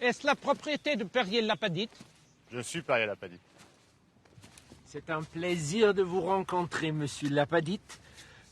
Est-ce la propriété de Perrier Lapadite Je suis Perrier Lapadite. C'est un plaisir de vous rencontrer, monsieur Lapadite.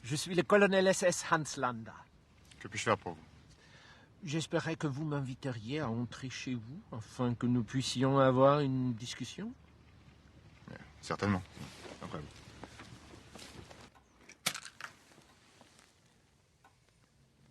Je suis le colonel SS Hans Landa. Que puis-je faire pour vous? J'espérais que vous m'inviteriez à entrer chez vous afin que nous puissions avoir une discussion. Certainement. Après vous.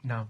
Now,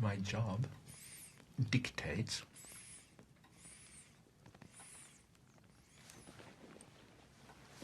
my job dictates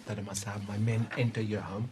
that I must have my men enter your home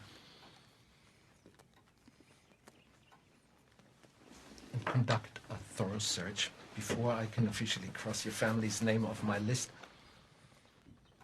and conduct a thorough search before I can officially cross your family's name off my list.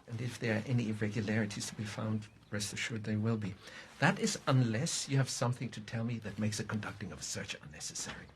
And if there are any irregularities to be found, rest assured they will be. That is unless you have something to tell me that makes the conducting of a search unnecessary.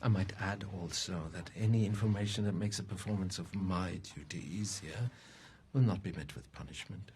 I might add also that any information that makes the performance of my duty easier will not be met with punishment.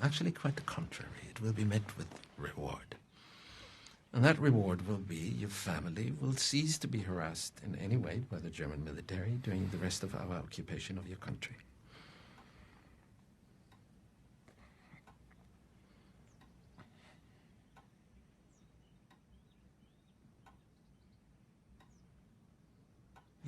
Actually, quite the contrary. It will be met with reward. And that reward will be your family will cease to be harassed in any way by the German military during the rest of our occupation of your country.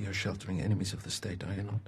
You're sheltering enemies of the state, are you not?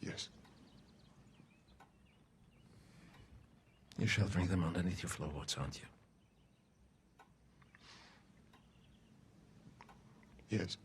Yes. You're sheltering them underneath your floorboards, aren't you? Yes.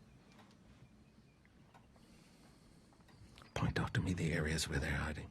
Point out to me the areas where they're hiding.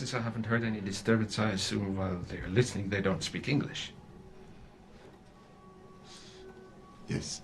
Since I haven't heard any disturbance, I assume while they're listening they don't speak English. Yes.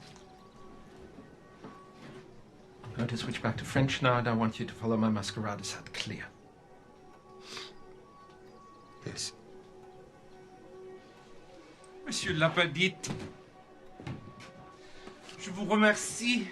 I'm going to switch back to French now, and I want you to follow my masquerade hat clear. Yes. Monsieur Lapadite, je vous remercie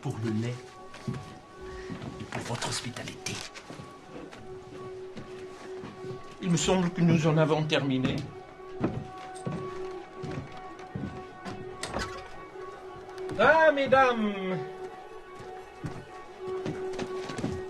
Pour le lait et pour votre hospitalité. Il me semble que nous en avons terminé. Ah, mesdames,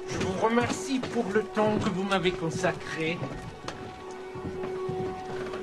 je vous remercie pour le temps que vous m'avez consacré.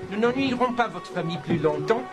Nous n'ennuierons pas votre famille plus longtemps.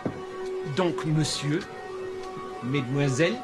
Donc, monsieur, mesdemoiselles,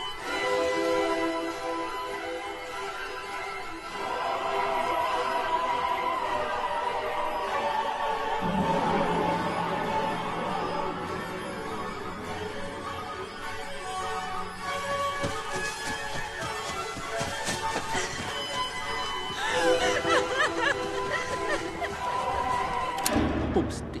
posté.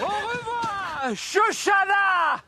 Au revoir, Shoshana!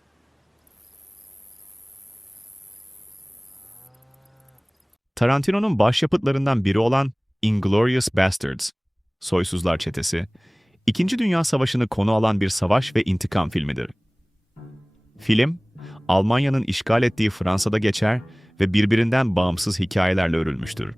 Tarantino'nun başyapıtlarından biri olan Inglourious Basterds, Soysuzlar Çetesi, İkinci Dünya Savaşı'nı konu alan bir savaş ve intikam filmidir. Film, Almanya'nın işgal ettiği Fransa'da geçer ve birbirinden bağımsız hikayelerle örülmüştür.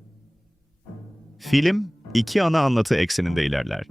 Film, iki ana anlatı ekseninde ilerler.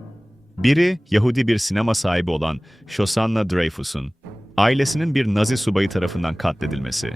Biri, Yahudi bir sinema sahibi olan Shosanna Dreyfus'un, ailesinin bir Nazi subayı tarafından katledilmesi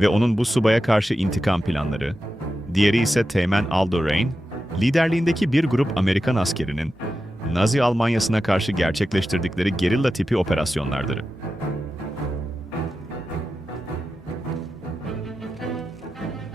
ve onun bu subaya karşı intikam planları, diğeri ise Teğmen Aldo Rain, liderliğindeki bir grup Amerikan askerinin Nazi Almanyası'na karşı gerçekleştirdikleri gerilla tipi operasyonlardır.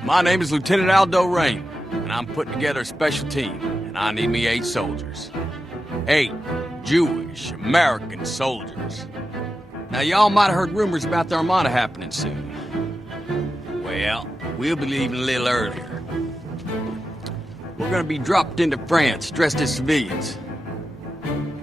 My name is Lieutenant Aldo Rain, and I'm putting together a special team, and I need me eight soldiers. Eight Jewish American soldiers. Now, y'all might have heard rumors about the Armada happening soon. Well, we'll be leaving a little earlier. We're gonna be dropped into France dressed as civilians.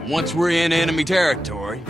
Once we're in enemy territory,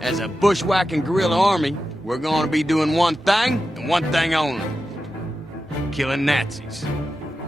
as a bushwhacking guerrilla army, we're gonna be doing one thing and one thing only. Killing Nazis.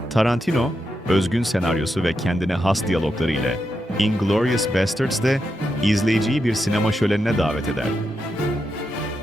Tarantino, özgün senaryosu ve kendine has diyalogları ile Inglourious Basterds'de izleyiciyi bir sinema şölenine davet eder.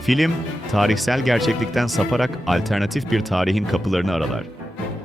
Film, tarihsel gerçeklikten saparak alternatif bir tarihin kapılarını aralar.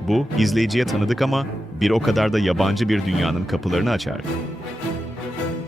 Bu, izleyiciye tanıdık ama bir o kadar da yabancı bir dünyanın kapılarını açar.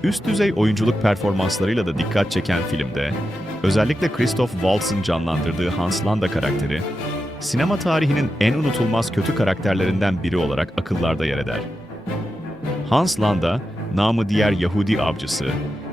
Üst düzey oyunculuk performanslarıyla da dikkat çeken filmde, özellikle Christoph Waltz'ın canlandırdığı Hans Landa karakteri, sinema tarihinin en unutulmaz kötü karakterlerinden biri olarak akıllarda yer eder. Hans Landa, namı diğer Yahudi avcısı,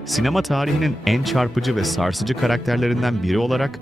sinema tarihinin en çarpıcı ve sarsıcı karakterlerinden biri olarak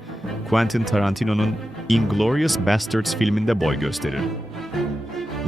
Quentin Tarantino'nun Inglourious Basterds filminde boy gösterir.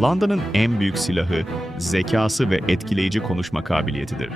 Landa'nın en büyük silahı, zekası ve etkileyici konuşma kabiliyetidir.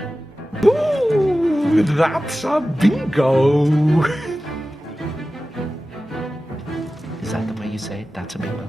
Ooh, that's a bingo. you say it? That's a bingo.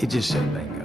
You just said bingo.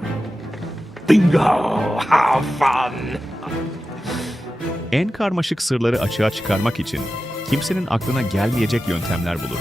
Bingo! How fun! En karmaşık sırları açığa çıkarmak için kimsenin aklına gelmeyecek yöntemler bulur.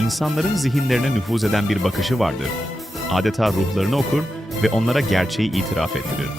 İnsanların zihinlerine nüfuz eden bir bakışı vardır. Adeta ruhlarını okur ve onlara gerçeği itiraf ettirir.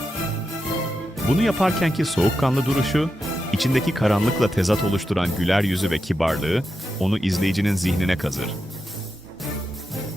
Bunu yaparkenki soğukkanlı duruşu, içindeki karanlıkla tezat oluşturan güler yüzü ve kibarlığı onu izleyicinin zihnine kazır.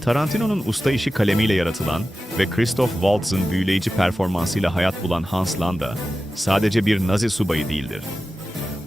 Tarantino'nun usta işi kalemiyle yaratılan ve Christoph Waltz'ın büyüleyici performansıyla hayat bulan Hans Landa, sadece bir Nazi subayı değildir.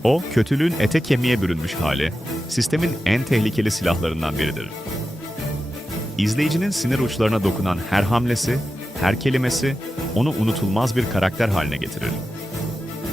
O, kötülüğün ete kemiğe bürünmüş hali, sistemin en tehlikeli silahlarından biridir. İzleyicinin sinir uçlarına dokunan her hamlesi, her kelimesi, onu unutulmaz bir karakter haline getirir.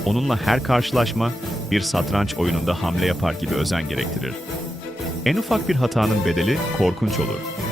Onunla her karşılaşma, bir satranç oyununda hamle yapar gibi özen gerektirir. En ufak bir hatanın bedeli korkunç olur.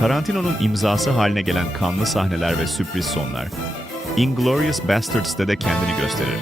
Tarantino'nun imzası haline gelen kanlı sahneler ve sürpriz sonlar, Inglourious Basterds'te de kendini gösterir.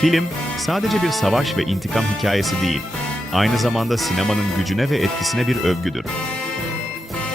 Film, sadece bir savaş ve intikam hikayesi değil, aynı zamanda sinemanın gücüne ve etkisine bir övgüdür.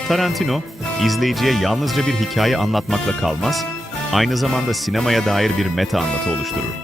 Tarantino, izleyiciye yalnızca bir hikaye anlatmakla kalmaz, aynı zamanda sinemaya dair bir meta anlatı oluşturur.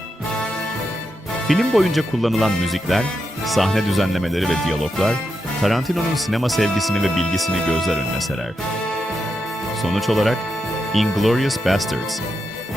Film boyunca kullanılan müzikler, sahne düzenlemeleri ve diyaloglar, Tarantino'nun sinema sevgisini ve bilgisini gözler önüne serer. Sonuç olarak, Inglourious Basterds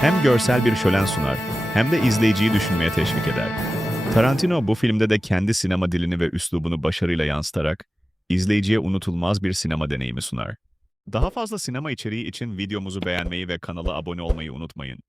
hem görsel bir şölen sunar hem de izleyiciyi düşünmeye teşvik eder. Tarantino bu filmde de kendi sinema dilini ve üslubunu başarıyla yansıtarak izleyiciye unutulmaz bir sinema deneyimi sunar. Daha fazla sinema içeriği için videomuzu beğenmeyi ve kanala abone olmayı unutmayın.